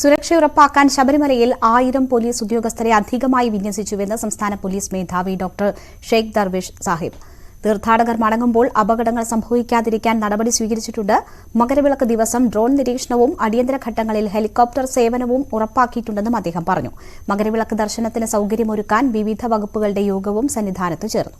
സുരക്ഷ ഉറപ്പാക്കാൻ ശബരിമലയിൽ ആയിരം പോലീസ് ഉദ്യോഗസ്ഥരെ അധികമായി വിന്യസിച്ചുവെന്ന് സംസ്ഥാന പോലീസ് മേധാവി ഡോക്ടർ ഷെയ്ഖ് ദർവിഷ് സാഹിബ്. തീർത്ഥാടകർ മടങ്ങുമ്പോൾ അപകടങ്ങൾ സംഭവിക്കാതിരിക്കാൻ നടപടി സ്വീകരിച്ചിട്ടുണ്ട്. മകരവിളക്ക് ദിവസം ഡ്രോൺ നിരീക്ഷണവും അടിയന്തര ഘട്ടങ്ങളിൽ ഹെലികോപ്റ്റർ സേവനവും ഉറപ്പാക്കിയിട്ടുണ്ടെന്നും അദ്ദേഹം പറഞ്ഞു. മകരവിളക്ക് ദർശനത്തിന് സൌകര്യമൊരുക്കാൻ വിവിധ വകുപ്പുകളുടെ യോഗവും സന്നിധാനത്ത് ചേർന്നു.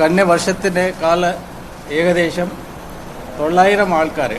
കഴിഞ്ഞ വർഷത്തിന്റെ കാല ഏകദേശം തൊള്ളായിരം ആൾക്കാർ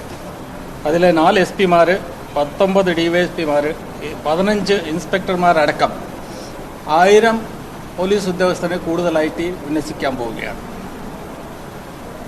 അതിൽ നാല് എസ് പിമാർ പത്തൊമ്പത് ഡി വൈ എസ് പിമാർ പതിനഞ്ച് ഇൻസ്പെക്ടർമാരടക്കം ആയിരം പോലീസ് ഉദ്യോഗസ്ഥരെ കൂടുതലായിട്ട് വിന്യസിക്കാൻ പോവുകയാണ്.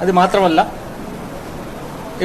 അത് മാത്രമല്ല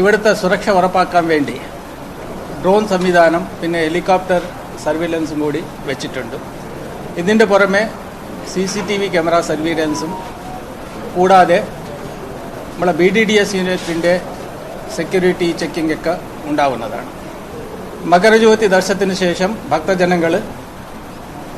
ഇവിടുത്തെ സുരക്ഷ ഉറപ്പാക്കാൻ വേണ്ടി ഡ്രോൺ സംവിധാനം പിന്നെ ഹെലികോപ്റ്റർ സർവീലൻസും കൂടി വെച്ചിട്ടുണ്ട്. ഇതിന്റെ പുറമെ C C T V camera സർവീലൻസും കൂടാതെ നമ്മളെ ബി ഡി ഡി എസ് യൂണിറ്റിന്റെ സെക്യൂരിറ്റി ചെക്കിംഗ് ഒക്കെ ഉണ്ടാവുന്നതാണ്. മകരജ്യോതി ദർശനത്തിന് ശേഷം ഭക്തജനങ്ങൾ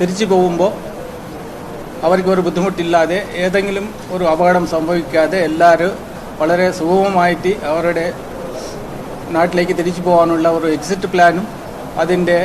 തിരിച്ചു പോകുമ്പോൾ അവർക്ക് ഒരു ബുദ്ധിമുട്ടില്ലാതെ ഏതെങ്കിലും ഒരു അപകടം സംഭവിക്കാതെ എല്ലാവരും വളരെ സുഗമമായിട്ട് അവരുടെ നാട്ടിലേക്ക് തിരിച്ചു പോകാനുള്ള ഒരു എക്സിറ്റ് പ്ലാനും അതിന്റെ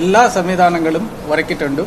എല്ലാ സംവിധാനങ്ങളും ഉറക്കിയിട്ടുണ്ട്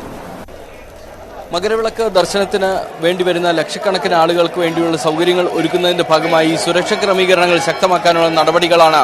മകരവിളക്ക് ദർശനത്തിന് വേണ്ടി വരുന്ന ലക്ഷക്കണക്കിന് ആളുകൾക്ക് വേണ്ടിയുള്ള സൗകര്യങ്ങൾ ഒരുക്കുന്നതിന്റെ ഭാഗമായി സുരക്ഷ ക്രമീകരണങ്ങൾ ശക്തമാക്കാനുള്ള നടപടികളാണ്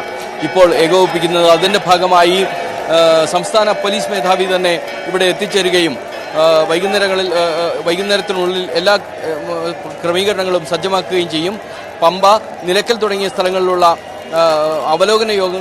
ഇപ്പോൾ ഏകോപിപ്പിക്കുന്നത്. അതിന്റെ ഭാഗമായി സംസ്ഥാന പോലീസ് മേധാവി തന്നെ ഇവിടെ എത്തിച്ചേരുകയും വൈകുന്നേരങ്ങളിൽ വൈകുന്നേരത്തിനുള്ളിൽ എല്ലാ ക്രമീകരണങ്ങളും സജ്ജമാക്കുകയും ചെയ്യും. പമ്പ നിലക്കൽ തുടങ്ങിയ സ്ഥലങ്ങളിലുള്ള അവലോകന യോഗ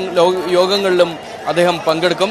യോഗങ്ങളിലും അദ്ദേഹം പങ്കെടുക്കും.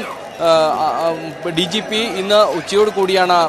ഡി ജി പി ഇന്ന് ഉച്ചയോട് കൂടിയാണ്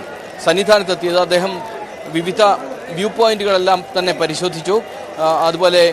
സന്നിധാനത്തെത്തിയത്. അദ്ദേഹം വിവിധ വ്യൂ പോയിന്റുകളെല്ലാം തന്നെ പരിശോധിച്ചു. അതുപോലെ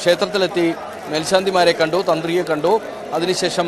ക്ഷേത്രത്തിലെത്തി മേൽശാന്തിമാരെ കണ്ടു തന്ത്രിയെ കണ്ടു. അതിനുശേഷം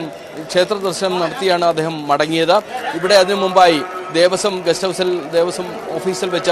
ക്ഷേത്ര ദർശനം നടത്തിയാണ് അദ്ദേഹം മടങ്ങിയത്. ഇവിടെ അതിനു മുമ്പായി ദേവസ്വം ഗസ്റ്റ് ഹൗസിൽ ദേവസ്വം ഓഫീസിൽ വെച്ച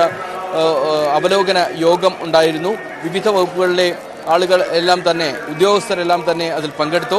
അവലോകന യോഗം ഉണ്ടായിരുന്നു. വിവിധ വകുപ്പുകളിലെ ആളുകൾ എല്ലാം തന്നെ ഉദ്യോഗസ്ഥരെല്ലാം തന്നെ അതിൽ പങ്കെടുത്തു.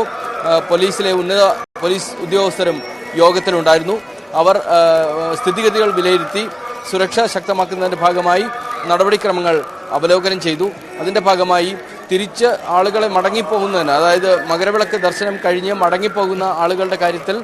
പോലീസിലെ ഉന്നത പോലീസ് ഉദ്യോഗസ്ഥരും യോഗത്തിലുണ്ടായിരുന്നു. അവർ സ്ഥിതിഗതികൾ വിലയിരുത്തി സുരക്ഷ ശക്തമാക്കുന്നതിന്റെ ഭാഗമായി നടപടിക്രമങ്ങൾ അവലോകനം ചെയ്തു. അതിന്റെ ഭാഗമായി തിരിച്ച് ആളുകളെ മടങ്ങിപ്പോകുന്നതിന് അതായത് മകരവിളക്ക് ദർശനം കഴിഞ്ഞ് മടങ്ങിപ്പോകുന്ന ആളുകളുടെ കാര്യത്തിൽ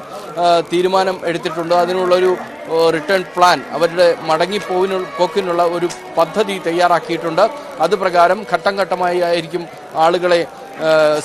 തീരുമാനം എടുത്തിട്ടുണ്ട്. അതിനുള്ളൊരു റിട്ടേൺ പ്ലാൻ അവരുടെ മടങ്ങിപ്പോവിന് പോക്കിനുള്ള ഒരു പദ്ധതി തയ്യാറാക്കിയിട്ടുണ്ട്. അത് പ്രകാരം ഘട്ടം ഘട്ടമായി ആയിരിക്കും ആളുകളെ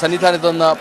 സന്നിധാനത്ത് നിന്ന്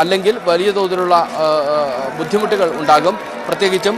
അല്ലെങ്കിൽ വലിയ തോതിലുള്ള ബുദ്ധിമുട്ടുകൾ ഉണ്ടാകും. പ്രത്യേകിച്ചും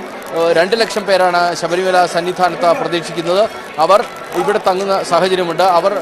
രണ്ട് ലക്ഷം പേരാണ് ശബരിമല സന്നിധാനത്ത് പ്രതീക്ഷിക്കുന്നത്. അവർ ഇവിടെ തങ്ങുന്ന സാഹചര്യമുണ്ട്. അവർ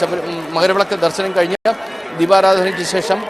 ശബരി മകരവിളക്ക് ദർശനം കഴിഞ്ഞ് ദീപാരാധനയ്ക്ക് ശേഷം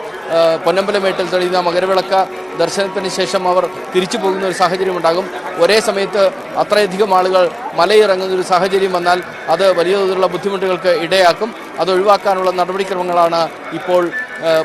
പൊന്നമ്പലമേട്ടിൽ തെളിയുന്ന മകരവിളക്ക് ദർശനത്തിന് ശേഷം അവർ തിരിച്ചു പോകുന്ന ഒരു സാഹചര്യം ഉണ്ടാകും ഒരേ സമയത്ത് അത്രയധികം ആളുകൾ മലയിറങ്ങുന്ന ഒരു സാഹചര്യം വന്നാൽ അത് വലിയ തോതിലുള്ള ബുദ്ധിമുട്ടുകൾക്ക് ഇടയാക്കും. അത് ഒഴിവാക്കാനുള്ള നടപടിക്രമങ്ങളാണ് ഇപ്പോൾ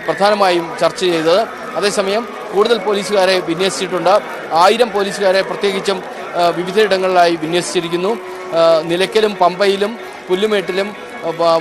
പ്രധാനമായും ചർച്ച ചെയ്തത്. അതേസമയം കൂടുതൽ പോലീസുകാരെ വിന്യസിച്ചിട്ടുണ്ട്. ആയിരം പോലീസുകാരെ പ്രത്യേകിച്ചും വിവിധയിടങ്ങളിലായി വിന്യസിച്ചിരിക്കുന്നു. നിലയ്ക്കലും പമ്പയിലും പുല്ലുമേട്ടിലും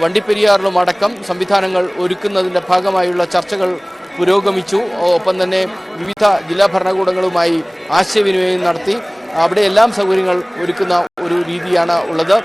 വണ്ടിപ്പെരിയാറിലും അടക്കം സംവിധാനങ്ങൾ ഒരുക്കുന്നതിന്റെ ഭാഗമായുള്ള ചർച്ചകൾ പുരോഗമിച്ചു. ഒപ്പം തന്നെ വിവിധ ജില്ലാ ഭരണകൂടങ്ങളുമായി ആശയവിനിമയം നടത്തി. അവിടെ എല്ലാം സൗകര്യങ്ങൾ ഒരുക്കുന്ന ഒരു രീതിയാണ് ഉള്ളത്.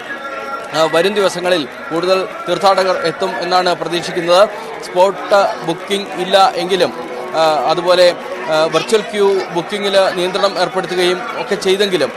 വരും ദിവസങ്ങളിൽ കൂടുതൽ തീർത്ഥാടകർ എത്തും എന്നാണ് പ്രതീക്ഷിക്കുന്നത്. സ്പോട്ട് ബുക്കിംഗ് ഇല്ല എങ്കിലും അതുപോലെ വെർച്വൽ ക്യൂ ബുക്കിങ്ങിൽ നിയന്ത്രണം ഏർപ്പെടുത്തുകയും ഒക്കെ ചെയ്തെങ്കിലും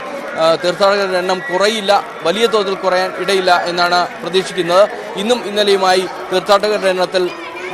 തീർത്ഥാടകരുടെ എണ്ണം കുറയില്ല വലിയ തോതിൽ കുറയാൻ ഇടയില്ല എന്നാണ് പ്രതീക്ഷിക്കുന്നത്. ഇന്നും ഇന്നലെയുമായി തീർത്ഥാടകരുടെ എണ്ണത്തിൽ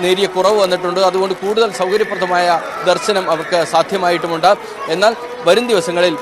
നേരിയ കുറവ് വന്നിട്ടുണ്ട്. അതുകൊണ്ട് കൂടുതൽ സൗകര്യപ്രദമായ ദർശനം അവർക്ക് സാധ്യമായിട്ടുമുണ്ട്. എന്നാൽ വരും ദിവസങ്ങളിൽ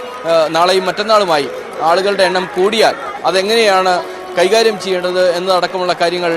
നാളെയും മറ്റന്നാളുമായി ആളുകളുടെ എണ്ണം കൂടിയാൽ അതെങ്ങനെയാണ് കൈകാര്യം ചെയ്യേണ്ടത് എന്നതടക്കമുള്ള കാര്യങ്ങൾ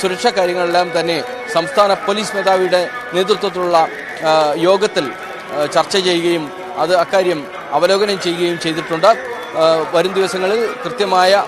സുരക്ഷാ കാര്യങ്ങളെല്ലാം തന്നെ സംസ്ഥാന പോലീസ് മേധാവിയുടെ നേതൃത്വത്തിലുള്ള യോഗത്തിൽ ചർച്ച ചെയ്യുകയും അത് അക്കാര്യം അവലോകനം ചെയ്യുകയും ചെയ്തിട്ടുണ്ട്. വരും ദിവസങ്ങളിൽ കൃത്യമായ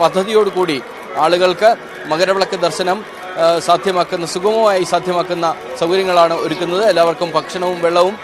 പദ്ധതിയോടുകൂടി ആളുകൾക്ക് മകരവിളക്ക് ദർശനം സാധ്യമാക്കുന്ന സുഗമമായി സാധ്യമാക്കുന്ന സൗകര്യങ്ങളാണ് ഒരുക്കുന്നത്. എല്ലാവർക്കും ഭക്ഷണവും വെള്ളവും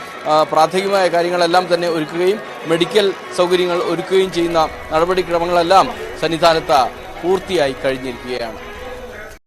പ്രാഥമികമായ കാര്യങ്ങളെല്ലാം തന്നെ ഒരുക്കുകയും മെഡിക്കൽ സൗകര്യങ്ങൾ ഒരുക്കുകയും ചെയ്യുന്ന നടപടിക്രമങ്ങളെല്ലാം സന്നിധാനത്ത് പൂർത്തിയായി കഴിഞ്ഞിരിക്കുകയാണ്.